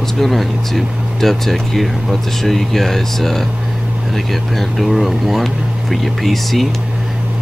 What's going on YouTube? DubTech here. I'm about to show you guys uh, how to get Pandora 1 for your PC.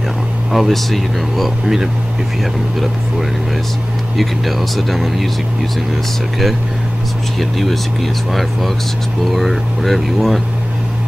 Yeah, obviously, you know, well, I mean, if you haven't looked it up before anyways, you can also download music using this, okay? So what you gotta do is you can use Firefox, Explorer, whatever you want,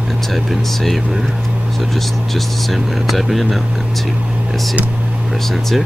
and type in Saver. So just just the same way I'm typing it now, and 2. That's it. Press enter.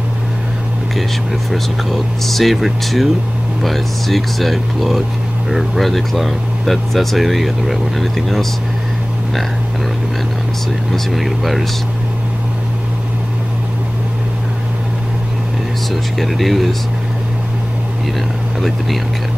Okay, should be the first one called Saver 2 by Zigzag Plug or RideTheClown. That, that's how you know you got the right one. Anything else? Nah, I don't recommend honestly, unless you want to get a virus. Okay, so what you gotta do is, you know, I like the neon cut.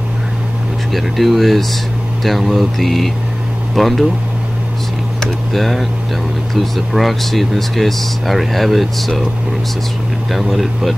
What you gotta do is download the bundle. So you click that. Download includes the proxy. In this case, I already have it, so whatever gonna download it. But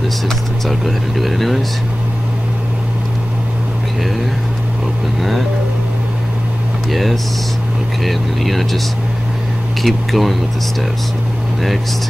this instance, I'll go ahead and do it anyways. Okay, open that. Yes. Okay, and then you know just keep going with the steps. Next,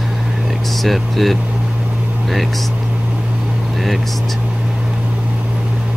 accepted. Next, next.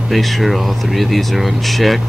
Make sure all three of these are unchecked.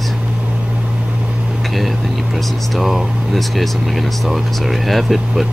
Okay, then you press install. In this case, I'm not gonna install it because I already have it. But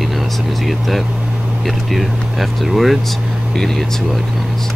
you know, as soon as you get that, you gotta do afterwards. You're gonna get two icons.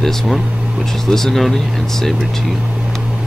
This one which is listen only, and Saver 2. If you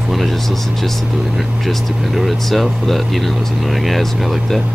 want to just listen just to the just to Pandora itself, without you know those annoying ads and all like that,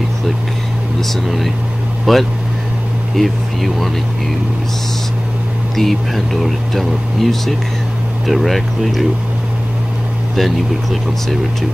you click listen only. But if you want to use the Pandora download music directly, then you would click on Saver 2.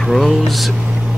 Pros,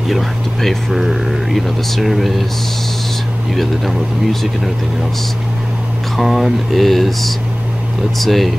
you don't have to pay for you know the service. You get to download the music and everything else. Con is let's say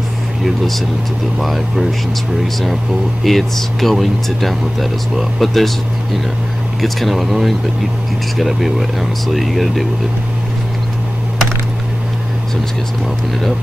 you're listening to the live versions for example it's going to download that as well. But there's you know it gets kind of annoying but you, you just gotta be aware honestly you gotta deal with it. So in this case I'm gonna open it up.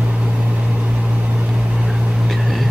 Okay.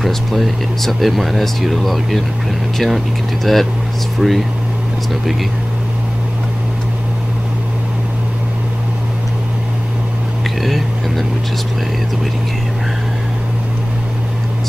Press play. It, so it might ask you to log in or create an account. You can do that. It's free. It's no biggie Okay, and then we just play the waiting game.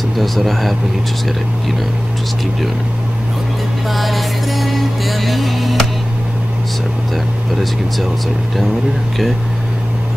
Sometimes that'll happen, you just gotta, you know, just keep doing it. Sorry about that, but as you can tell, it's already downloaded, okay?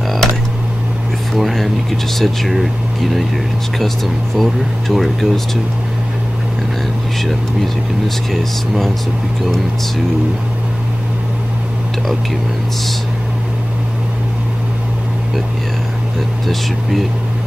Uh, beforehand, you could just set your, you know, your custom folder to where it goes to, and then you should have music. In this case, mine would be going to documents but yeah, that, that should be it.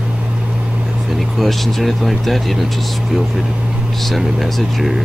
If any questions or anything like that, you know, just feel free to send me a message or,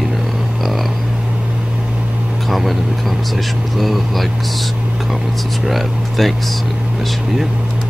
you know, uh, comment in the comment section below, like, comment, subscribe. Thanks, and that should be it.